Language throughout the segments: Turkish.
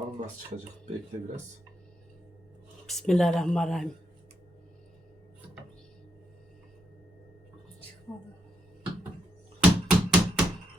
Bakalım nasıl çıkacak. Bekle biraz. Bismillahirrahmanirrahim. Çıkmadı.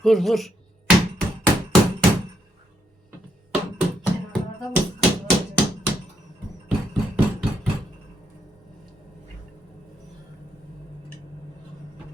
Vur vur. Kenarlarda mı sıkıldı acaba?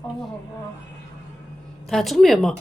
Allah Allah. Daha çıkmıyor mu?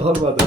Olmadı.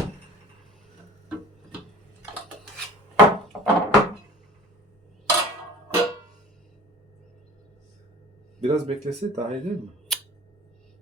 Biraz beklese daha iyi değil mi?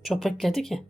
Çok bekledi ki.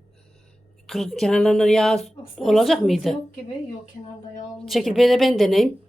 Kırık kenarlarına yağ aslında olacak sıkıntı mıydı? Yok gibi. Yok kenarda yağ olmuyor. Çekil bir de ben deneyeyim.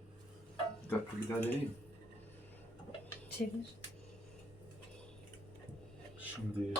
Bir dakika bir daha deneyeyim. Çevir. Şimdi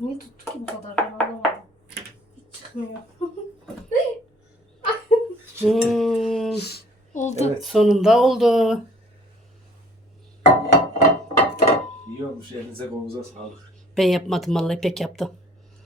Niye tuttu ki bu kadar ben anlamadım. Hiç çıkmıyor. Hmm, Oldu. Evet. sonunda oldu. İyi olmuş. Elinize kolunuza sağlık. Ben yapmadım vallahi pek yaptı.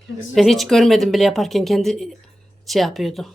Eline Ben hiç sağlık. görmedim bile yaparken kendi şey yapıyordu.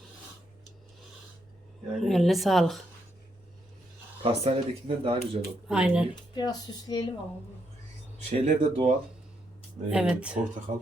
Yani Eline sağlık. pastanedekinden daha güzel oldu. Aynen. Biraz süsleyelim ama. Şeyler de doğal. Ee, Evet. Portakal.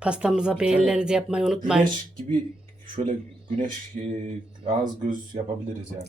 Pastamıza beğenilerinizi yapmayı unutmayın. Güneş gibi şöyle güneş e, ağız göz yapabiliriz yani.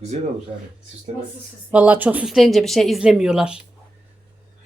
Güzel olur yani süsleme. Nasıl süsleyelim? Vallahi çok süsleyince bir şey izlemiyorlar.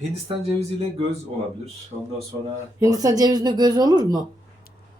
Hindistan ceviziyle göz olabilir. Ondan sonra Hindistan cevizinde göz olur mu?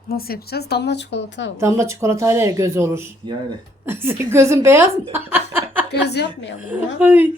Nasıl yapacağız? Damla çikolata. Damla çikolatayla göz olur. Yani. Senin Gözün beyaz mı? Göz yapmayalım ya. Ay.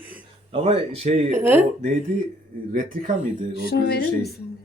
Ama şey o neydi? Retrika mıydı? O Şunu gözün verir şey. misin?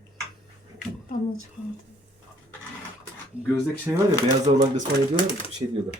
Çikolata. Gözdeki şey var ya beyazda olan kısma ne diyorlar? Bir şey diyorlar.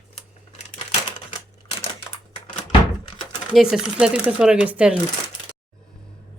Neyse süsledikten sonra gösteririm.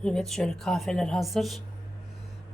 Evet şöyle kahveler hazır.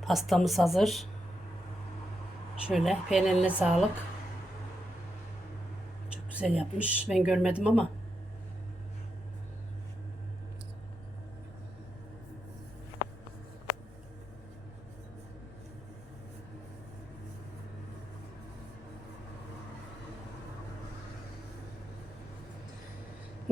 Pastamız hazır. Şöyle peynirine sağlık. Çok güzel yapmış. Ben görmedim ama.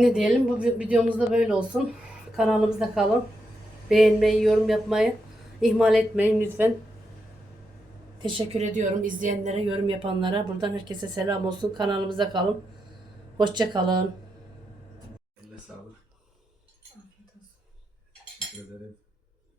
Ne diyelim bu vi- videomuz da böyle olsun. Kanalımızda kalın. Beğenmeyi, yorum yapmayı ihmal etmeyin lütfen. Teşekkür ediyorum izleyenlere, yorum yapanlara. Buradan herkese selam olsun. Kanalımızda kalın. Hoşça kalın. Eline sağlık. Teşekkür ederim.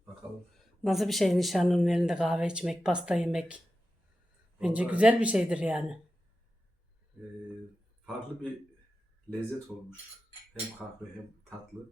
Bakalım. Nasıl bir şey nişanlının elinde kahve içmek, pasta yemek. Bence Vallahi- güzel bir şeydir yani. Ee, farklı bir lezzet olmuş. Hem kahve hem tatlı.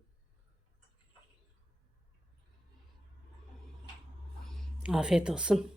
Afiyet olsun.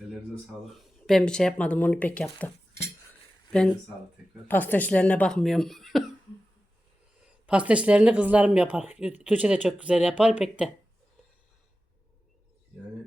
Ellerinize sağlık. Ben bir şey yapmadım, onu pek yaptı. Ben sağlık tekrar. işlerine bakmıyorum. pasta işlerini kızlarım yapar. Tuğçe de çok güzel yapar, pek de. Yani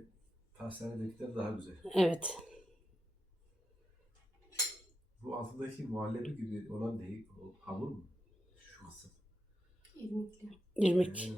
pastanedekiler daha güzel. Evet. Altındaki muhallebi gibi olan değil. O hamur mu? Şu kısım. İrmikli. İrmik.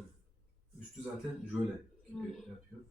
Ee, üstü zaten jöle gibi yapıyor.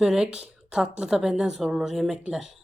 Börek, tatlı da benden sorulur yemekler.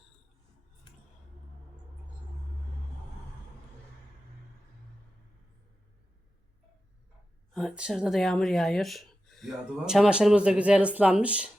Ha, dışarıda da yağmur yağıyor. Bir adı var mı? Çamaşırımız da güzel ıslanmış.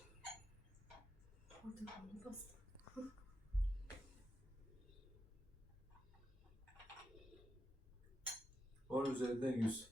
Onun üzerinden 100.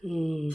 Hmm.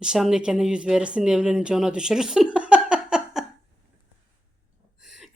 Nişanlıyken de yüz verirsin, evlenince ona düşürürsün.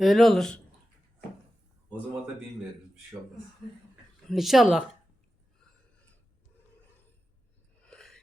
Öyle olur. O zaman da 1000 veririz. Bir şey olmaz. İnşallah.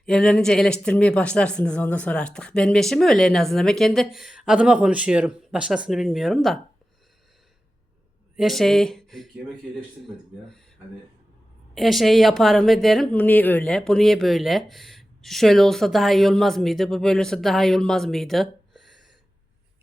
Evlenince eleştirmeye başlarsınız ondan sonra artık. Benim eşim öyle en azından. Ben kendi adıma konuşuyorum. Başkasını bilmiyorum da. Her şeyi, Pek yemek eleştirmedim ya. Hani her şeyi yaparım ederim. Bu niye öyle? Bu niye böyle? Şöyle olsa daha iyi olmaz mıydı? Bu böyle olsa daha iyi olmaz mıydı?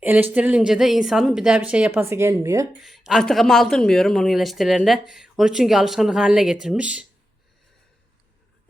Eleştirilince de insanın bir daha bir şey yapası gelmiyor. Artık ama aldırmıyorum onun eleştirilerine. Onu çünkü alışkanlık haline getirmiş.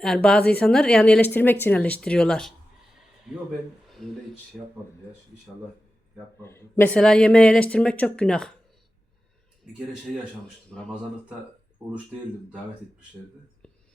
Yani bazı insanlar yani eleştirmek için eleştiriyorlar. Yok ben öyle hiç şey yapmadım ya. İnşallah yapmam. Mesela yemeği eleştirmek çok günah. Bir kere şey yaşamıştım. Ramazanlıkta oruç değildim. Davet etmişlerdi.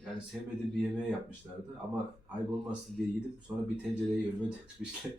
Yani sevmediğim bir yemeği yapmışlardı. Ama ayıp olmasın diye yedim. Sonra bir tencereyi önüme dökmüşlerdi.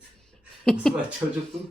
o zaman çocuktum.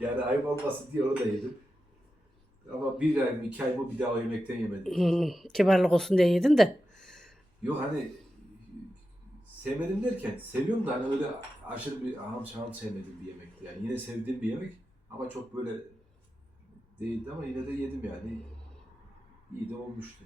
Yani ayıp olmasın diye onu da yedim. Ama bir ay mı iki ay mı bir daha o yemekten yemedim. Hmm, kibarlık olsun diye yedin de. Yok hani sevmedim derken seviyorum da hani öyle aşırı bir aham şaham sevmediğim bir yemekti. Yani yine sevdiğim bir yemek ama çok böyle değildi ama yine de yedim yani. İyi de olmuştu.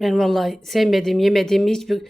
Ben vallahi sevmediğim, yemediğimi hiçbir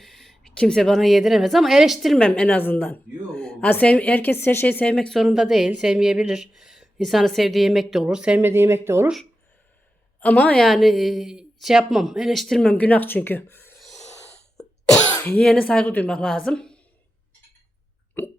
kimse bana yediremez ama eleştirmem en azından. Yok Ha, sev, herkes her şeyi sevmek zorunda değil. Sevmeyebilir. İnsanın sevdiği yemek de olur. Sevmediği yemek de olur. Ama yani e, şey yapmam. Eleştirmem. Günah çünkü. Yiyene saygı duymak lazım.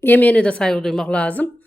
Yemeğine de saygı duymak lazım.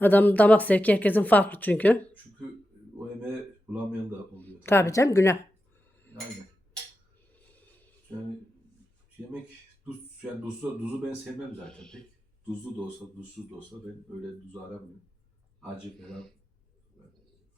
Adam damak zevki herkesin farklı çünkü. Çünkü o yemeği bulamayan da oluyor. Tabii canım günah. Aynen. Yani yemek tuz, yani tuzlu, tuzu ben sevmem zaten pek. Tuzlu da olsa, tuzsuz da olsa ben öyle tuzu aramıyorum. Acı falan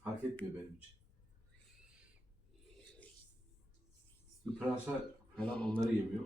fark etmiyor benim için. Bir pırasa falan onları yemiyor.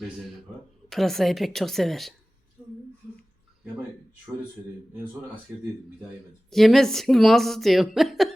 Bezelye falan. Pırasayı pek çok sever. Ama şöyle söyleyeyim. En son askerdeydim. Bir daha yemedim. Yemez çünkü mahsus diyorum.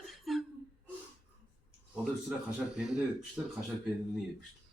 Üstüne kaşar peyniri etmişler. Kaşar peynirini yemiştim.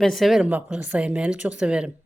ben severim bak pırasa yemeğini çok severim.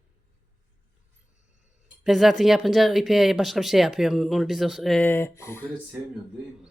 Ben zaten yapınca ipeğe başka bir şey yapıyorum. Onu biz o- e, Kokoreç sevmiyorsun değil mi?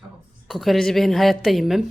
Tamam. kokoreci ben hayatta yemem.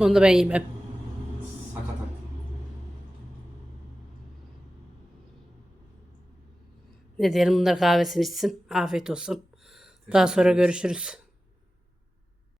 Onu da ben yemem. Sakatat. Ne diyelim bunlar kahvesini içsin. Afiyet olsun. Daha sonra görüşürüz.